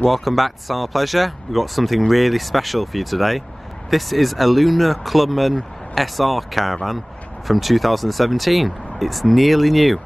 Welcome back to Salop Leisure. We've got something really special for you today. This is a Lunar Clubman SR caravan from 2017. It's nearly new.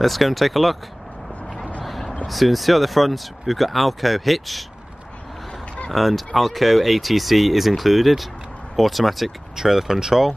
Let's go and take a look. So you can see at the front we've got AL-KO hitch and AL-KO ATC is included. Automatic trailer control.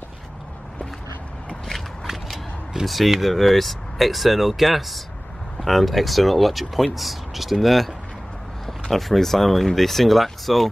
You can see that there is external gas and external electric points just in there and from examining the single axle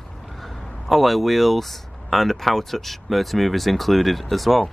alloy wheels and a Powrtouch motor mover is included as well.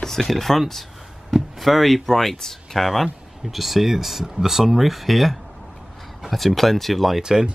Let's look at the front. Very bright caravan. You just see it's the sunroof here. Letting plenty of light in.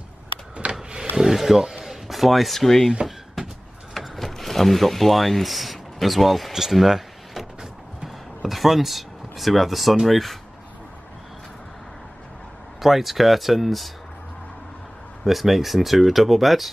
We've got fly screen. And we've got blinds as well just in there. At the front you see we have the sunroof bright curtains. This makes into a double bed.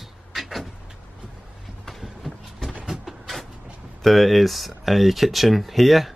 There is a kitchen here.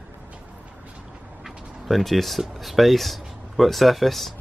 Plenty of space, work surface,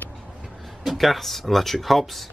gas, electric hobs,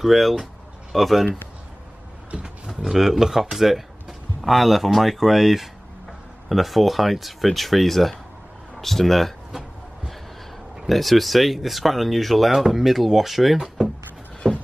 grill, oven, look opposite, eye level microwave and a full height fridge freezer just in there. Next to a C, this is quite an unusual layout, a middle washroom.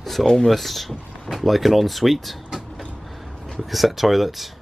So almost like an ensuite. With cassette toilet,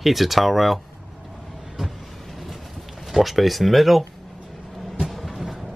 heated towel rail, wash base in the middle,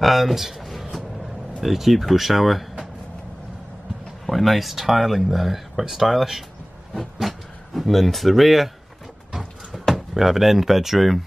and a cubicle shower. Quite nice tiling there, quite stylish. And then to the rear, we have an end bedroom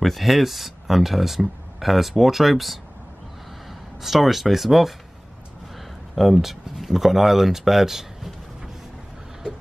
with his and hers has wardrobes, storage space above, and we've got an island bed.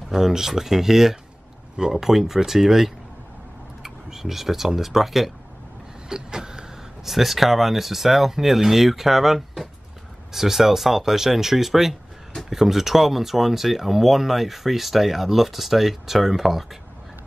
And just looking here, we've got a point for a TV, which can just fit on this bracket. So this caravan is for sale, nearly new caravan. It's for sale at Salop Leisure in Shrewsbury. It comes with 12 months warranty and one night free stay at Love to Stay Touring Park.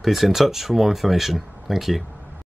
Please get in touch for more information. Thank you.